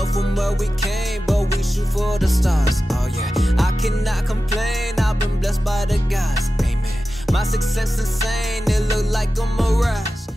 Know from where we came, but we shoot for the stars. Oh yeah, I cannot complain. I've been blessed by the gods. Amen. My success insane. It look like a mirage.